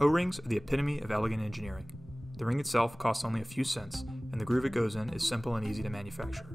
O-rings are the epitome of elegant engineering. The ring itself costs only a few cents, and the groove it goes in is simple and easy to manufacture.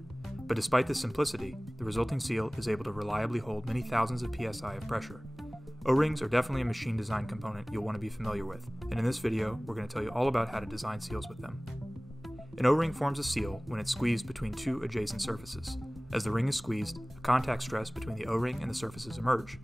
But despite this simplicity, the resulting seal is able to reliably hold many thousands of psi of pressure. O-rings are definitely a machine design component you'll want to be familiar with, and in this video, we're going to tell you all about how to design seals with them. An O-ring forms a seal when it's squeezed between two adjacent surfaces. As the ring is squeezed, a contact stress between the O-ring and the surfaces emerge.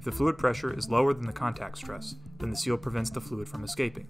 If the fluid pressure is lower than the contact stress, then the seal prevents the fluid from escaping.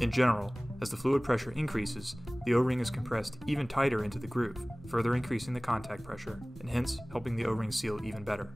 In general, as the fluid pressure increases, the O-ring is compressed even tighter into the groove, further increasing the contact pressure, and hence helping the O-ring seal even better.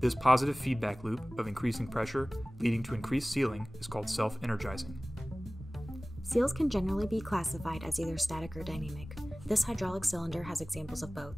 This positive feedback loop of increasing pressure leading to increased sealing is called self-energizing. Seals can generally be classified as either static or dynamic. This hydraulic cylinder has examples of both.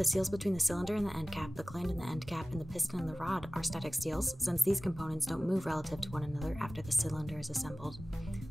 The seals between the cylinder and the end cap, the gland and the end cap, and the piston and the rod are static seals, since these components don't move relative to one another after the cylinder is assembled.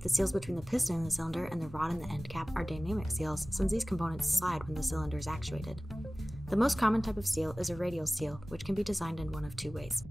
The seals between the piston and the cylinder and the rod and the end cap are dynamic seals, since these components slide when the cylinder is actuated. The most common type of seal is a radial seal, which can be designed in one of two ways.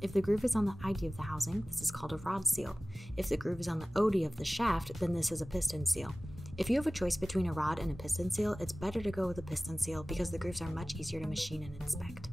If the groove is on the ID of the housing, this is called a rod seal. If the groove is on the OD of the shaft, then this is a piston seal. If you have a choice between a rod and a piston seal, it's better to go with a piston seal because the grooves are much easier to machine and inspect.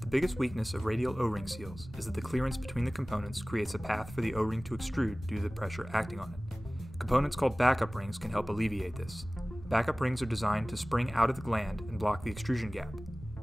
The biggest weakness of radial O-ring seals is that the clearance between the components creates a path for the O-ring to extrude due to the pressure acting on it. Components called backup rings can help alleviate this. Backup rings are designed to spring out of the gland and block the extrusion gap,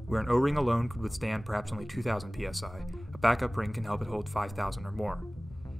where an O-ring alone could withstand perhaps only 2000 psi, a backup ring can help it hold 5000 or more.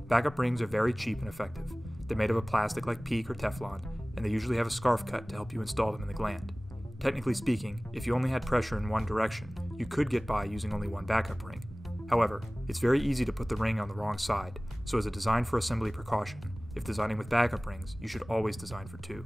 Backup rings are very cheap and effective. They're made of a plastic like PEEK or Teflon, and they usually have a scarf cut to help you install them in the gland. Technically speaking, if you only had pressure in one direction, you could get by using only one backup ring. However, it's very easy to put the ring on the wrong side, so as a design for assembly precaution, if designing with backup rings, you should always design for two.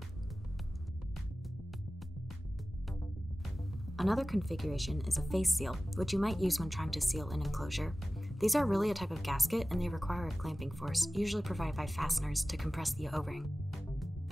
Another configuration is a face seal, which you might use when trying to seal an enclosure. These are really a type of gasket and they require a clamping force, usually provided by fasteners, to compress the O-ring.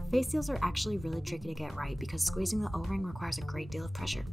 Face seals are actually really tricky to get right because squeezing the O-ring requires a great deal of pressure.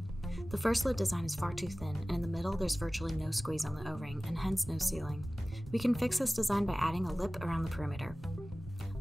The first lid design is far too thin, and in the middle there's virtually no squeeze on the O-ring, and hence no sealing. We can fix this design by adding a lip around the perimeter.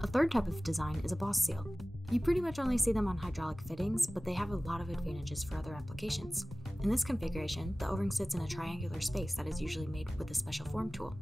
A third type of design is a boss seal. You pretty much only see them on hydraulic fittings, but they have a lot of advantages for other applications. In this configuration, the O-ring sits in a triangular space that is usually made with a special form tool.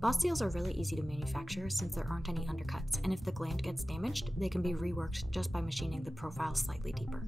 Boss seals are really easy to manufacture since there aren't any undercuts, and if the gland gets damaged, they can be reworked just by machining the profile slightly deeper.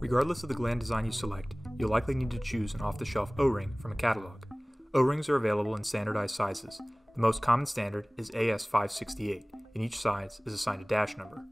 Regardless of the gland design you select, you'll likely need to choose an off-the-shelf O-ring from a catalog. O-rings are available in standardized sizes. The most common standard is AS568, and each size is assigned a dash number.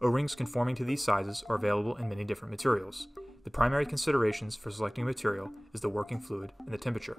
O-rings conforming to these sizes are available in many different materials. The primary considerations for selecting a material is the working fluid and the temperature.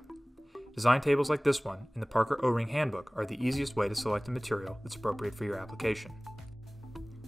Design tables like this one in the Parker O-ring handbook are the easiest way to select a material that's appropriate for your application.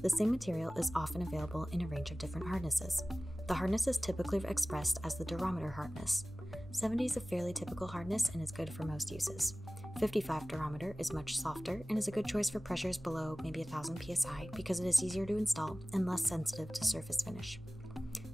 The same material is often available in a range of different hardnesses. The hardness is typically expressed as the durometer hardness. 70 is a fairly typical hardness and is good for most uses. 55 durometer is much softer and is a good choice for pressures below maybe 1000 psi because it is easier to install and less sensitive to surface finish.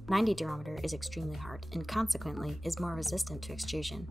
90 durometer is extremely hard and consequently is more resistant to extrusion.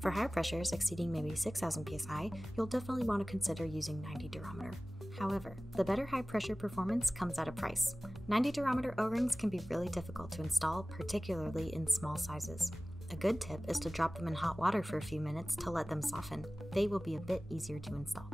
For higher pressures exceeding maybe 6000 psi, you'll definitely want to consider using 90 durometer. However, the better high pressure performance comes at a price. 90 durometer O-rings can be really difficult to install, particularly in small sizes. A good tip is to drop them in hot water for a few minutes to let them soften. They will be a bit easier to install.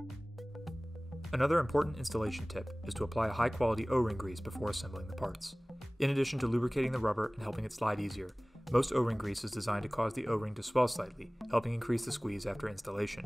Another important installation tip is to apply a high quality O-ring grease before assembling the parts. In addition to lubricating the rubber and helping it slide easier, most O-ring grease is designed to cause the O-ring to swell slightly, helping increase the squeeze after installation.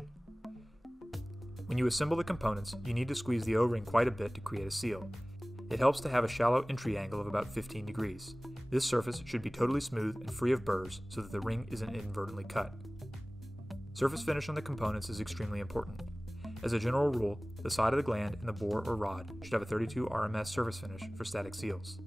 When you assemble the components, you need to squeeze the O-ring quite a bit to create a seal. It helps to have a shallow entry angle of about 15 degrees. This surface should be totally smooth and free of burrs so that the ring isn't inadvertently cut. Surface finish on the components is extremely important. As a general rule, the side of the gland and the bore or rod should have a 32 RMS surface finish for static seals.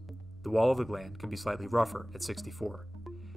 The wall of the gland can be slightly rougher at 64.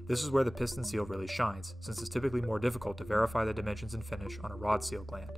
This is where the piston seal really shines, since it's typically more difficult to verify the dimensions and finish on a rod seal gland.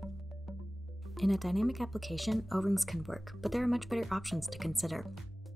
In a dynamic application, O-rings can work, but there are much better options to consider.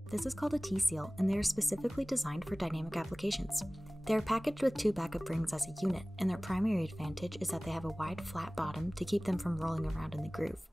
This is called a T-seal, and they are specifically designed for dynamic applications. They are packaged with two backup rings as a unit, and their primary advantage is that they have a wide, flat bottom to keep them from rolling around in the groove.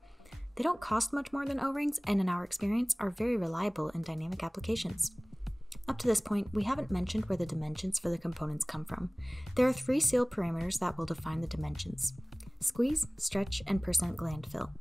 They don't cost much more than O rings, and in our experience, are very reliable in dynamic applications. Up to this point, we haven't mentioned where the dimensions for the components come from. There are three seal parameters that will define the dimensions squeeze, stretch, and percent gland fill.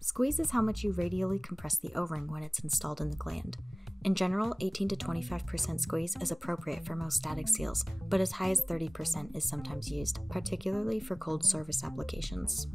Squeeze is how much you radially compress the O ring when it's installed in the gland. In general, 18 to 25% squeeze is appropriate for most static seals, but as high as 30% is sometimes used, particularly for cold service applications.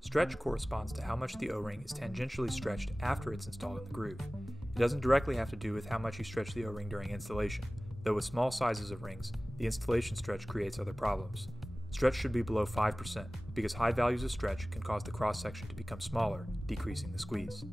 Stretch corresponds to how much the O ring is tangentially stretched after it's installed in the groove. It doesn't directly have to do with how much you stretch the O ring during installation, though with small sizes of rings, the installation stretch creates other problems. Stretch should be below 5%, because high values of stretch can cause the cross section to become smaller, decreasing the squeeze.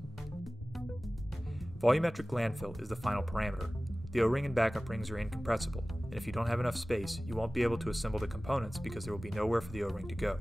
Volumetric gland fill is the final parameter. The O-ring and backup rings are incompressible, and if you don't have enough space, you won't be able to assemble the components because there will be nowhere for the O-ring to go.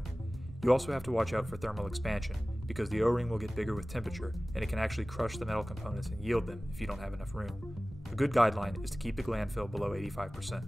You also have to watch out for thermal expansion, because the O-ring will get bigger with temperature, and it can actually crush the metal components and yield them if you don't have enough room. A good guideline is to keep the gland fill below 85%.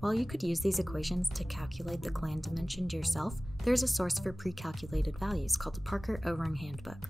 While you could use these equations to calculate the gland dimension yourself, there's a source for pre-calculated values called the Parker O-ring Handbook.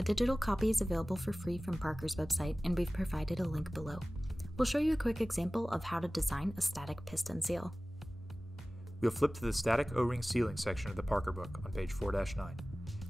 A digital copy is available for free from Parker's website, and we've provided a link below. We'll show you a quick example of how to design a static piston seal. We'll flip to the static O-ring sealing section of the Parker book on page 4-9.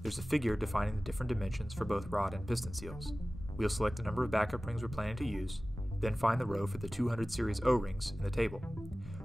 There's a figure defining the different dimensions for both rod and piston seals. We'll select the number of backup rings we're planning to use, then find the row for the 200 series O-rings in the table.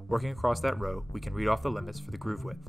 Working across that row, we can read off the limits for the groove width.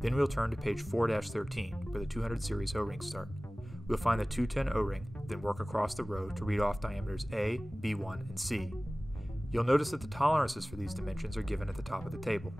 Then we'll turn to page 4-13, where the 200 series O-rings start. We'll find the 210 O-ring, then work across the row to read off diameters A, B1, and C. You'll notice that the tolerances for these dimensions are given at the top of the table.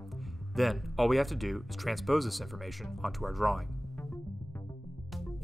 Then, all we have to do is transpose this information onto our drawing.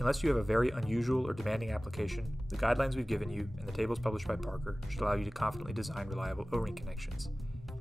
Unless you have a very unusual or demanding application, the guidelines we've given you and the tables published by Parker should allow you to confidently design reliable O-ring connections.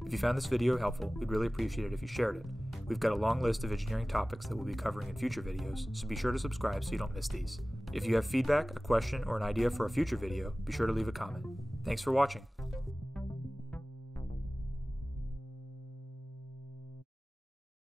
If you found this video helpful, we'd really appreciate it if you shared it. We've got a long list of engineering topics that we'll be covering in future videos, so be sure to subscribe so you don't miss these. If you have feedback, a question, or an idea for a future video, be sure to leave a comment. Thanks for watching.